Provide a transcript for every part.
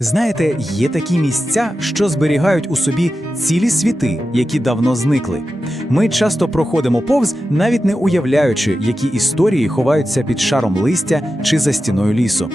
Знаєте, є такі місця, що зберігають у собі цілі світи, які давно зникли. Ми часто проходимо повз, навіть не уявляючи, які історії ховаються під шаром листя чи за стіною лісу.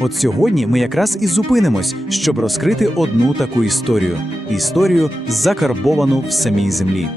От сьогодні ми якраз і зупинимось, щоб розкрити одну таку історію історію, закарбовану в самій землі.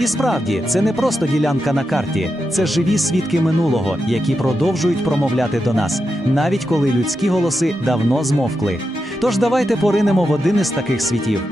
І справді, це не просто ділянка на карті, це живі свідки минулого, які продовжують промовляти до нас, навіть коли людські голоси давно змовкли. Тож давайте поринемо в один із таких світів.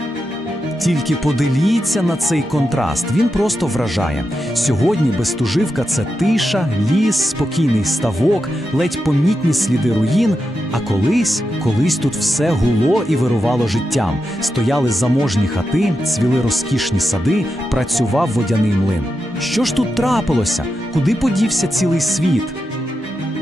Тільки подивіться на цей контраст, він просто вражає. Сьогодні Бестуживка це тиша, ліс, спокійний ставок, ледь помітні сліди руїн. А колись, колись тут все гуло і вирувало життям. Стояли заможні хати, цвіли розкішні сади, працював водяний млин. Що ж тут трапилося? Куди подівся цілий світ?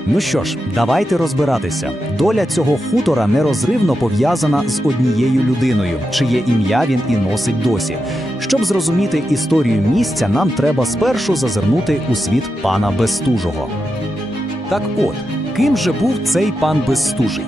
Ну що ж, давайте розбиратися. Доля цього хутора нерозривно пов'язана з однією людиною, чиє ім'я він і носить досі. Щоб зрозуміти історію місця, нам треба спершу зазирнути у світ пана Бестужого. Так от, ким же був цей пан Безстужий?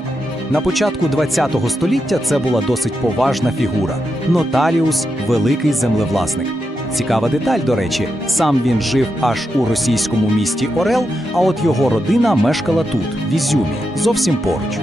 На початку ХХ століття це була досить поважна фігура Ноталіус, великий землевласник. Цікава деталь, до речі, сам він жив аж у російському місті Орел, а от його родина мешкала тут, в Ізюмі, зовсім поруч.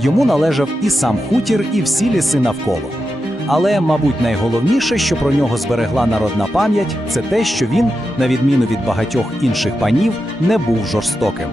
Йому належав і сам хутір, і всі ліси навколо. Але, мабуть, найголовніше, що про нього зберегла народна пам'ять, це те, що він, на відміну від багатьох інших панів, не був жорстоким.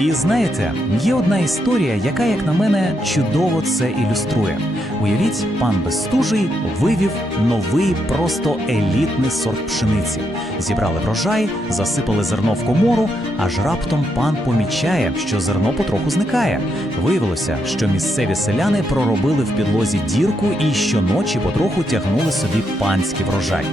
І знаєте, є одна історія, яка, як на мене, чудово це ілюструє. Уявіть, пан Бестужий вивів новий, просто елітний сорт пшениці. Зібрали врожай, засипали зерно в комору, аж раптом пан помічає, що зерно потроху зникає. Виявилося, що місцеві селяни проробили в підлозі дірку і щоночі потроху тягнули собі панський врожай.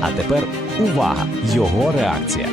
А тепер увага! Його реакція.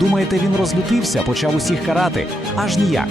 Думаєте, він розлютився, почав усіх карати? Аж ніяк.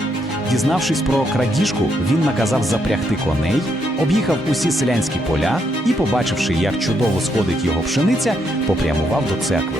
Дізнавшись про крадіжку, він наказав запрягти коней, об'їхав усі селянські поля і, побачивши, як чудово сходить його пшениця, попрямував до церкви.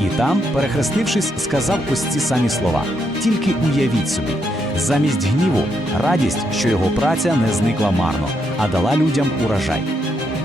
І там, перехрестившись, сказав ось ці самі слова: тільки уявіть собі, замість гніву, радість, що його праця не зникла марно, а дала людям урожай.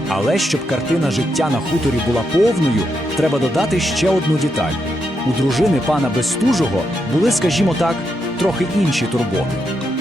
Але щоб картина життя на хуторі була повною, треба додати ще одну деталь. У дружини пана Бестужого були, скажімо так, трохи інші турботи.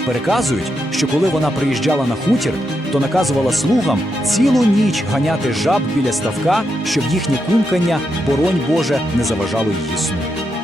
Переказують, що коли вона приїжджала на хутір, то наказувала слугам цілу ніч ганяти жаб біля ставка, щоб їхнє кумкання, боронь Боже, не заважало її сну.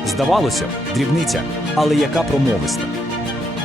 Здавалося, б, дрібниця, але яка промовиста.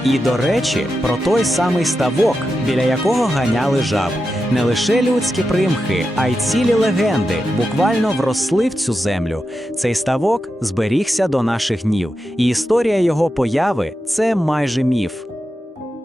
І до речі, про той самий ставок, біля якого ганяли жаб. Не лише людські примхи, а й цілі легенди буквально вросли в цю землю. Цей ставок зберігся до наших днів, і історія його появи це майже міф.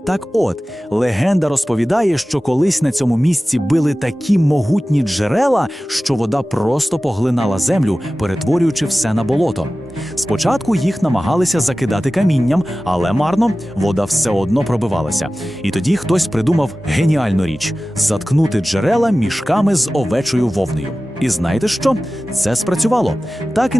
Так от, легенда розповідає, що колись на цьому місці били такі могутні джерела, що вода просто поглинала землю, перетворюючи все на болото. Спочатку їх намагалися закидати камінням, але марно вода все одно пробивалася. І тоді хтось придумав геніальну річ заткнути джерела мішками з овечою вовнею. І знаєте що? Це спрацювало. Так і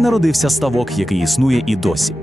народився ставок, який існує і досі.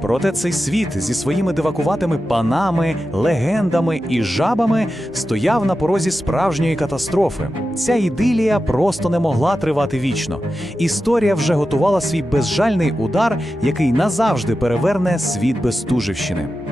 Проте цей світ зі своїми дивакуватими панами, легендами і жабами стояв на порозі справжньої катастрофи. Ця ідилія просто не могла тривати вічно. Історія вже готувала свій безжальний удар, який назавжди переверне світ Бестужівщини.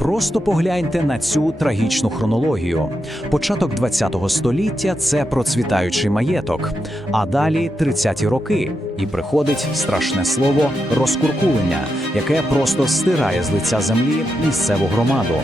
Просто погляньте на цю трагічну хронологію. Початок ХХ століття це процвітаючий маєток, а далі 30-ті роки, і приходить страшне слово розкуркулення, яке просто стирає з лиця землі місцеву громаду.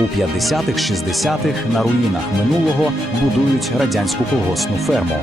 У 50-х, 60-х на руїнах минулого будують радянську колгоспну ферму.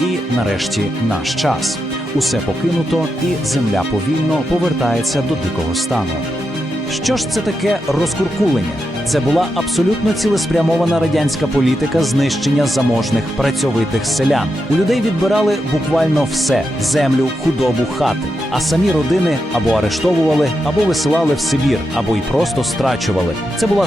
І нарешті наш час. Усе покинуто, і земля повільно повертається до дикого стану. Що ж це таке розкуркулення? Це була абсолютно цілеспрямована радянська політика знищення заможних працьовитих селян. У людей відбирали буквально все: землю, худобу, хати. А самі родини або арештовували, або висилали в Сибір, або й просто страчували. Це була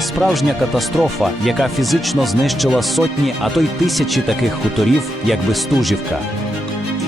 справжня катастрофа, яка фізично знищила сотні, а то й тисячі таких хуторів, як Бестужівка.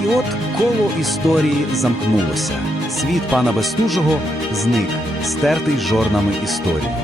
І от коло історії замкнулося. Світ пана Бестужого зник, стертий жорнами історії.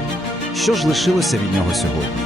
Що ж лишилося від нього сьогодні?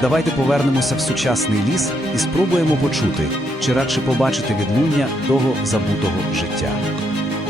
Давайте повернемося в сучасний ліс і спробуємо почути, чи радше побачити відлуння того забутого життя.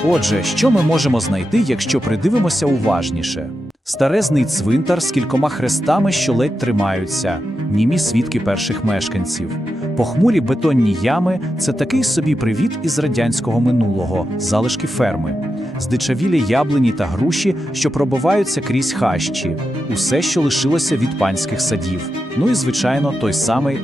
Отже, що ми можемо знайти, якщо придивимося уважніше? Старезний цвинтар з кількома хрестами, що ледь тримаються, німі свідки перших мешканців. Похмурі бетонні ями це такий собі привіт із радянського минулого, залишки ферми, здичавілі яблуні та груші, що пробиваються крізь хащі, усе, що лишилося від панських садів. Ну і звичайно, той самий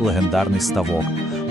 легендарний ставок.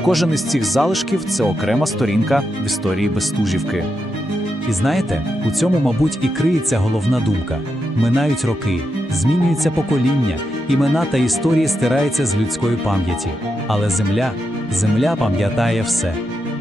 Кожен із цих залишків це окрема сторінка в історії Бестужівки. І знаєте, у цьому, мабуть, і криється головна думка: минають роки, змінюється покоління, імена та історії стираються з людської пам'яті. Але земля, земля пам'ятає все.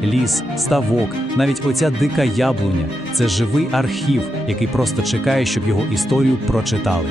Ліс, ставок, навіть оця дика яблуня це живий архів, який просто чекає, щоб його історію прочитали.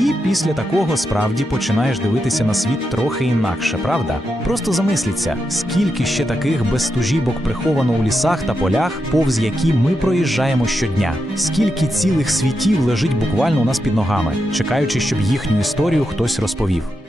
І після такого справді починаєш дивитися на світ трохи інакше, правда? Просто замисліться, скільки ще таких безстужібок приховано у лісах та полях, повз які ми проїжджаємо щодня, скільки цілих світів лежить буквально у нас під ногами, чекаючи, щоб їхню історію хтось розповів.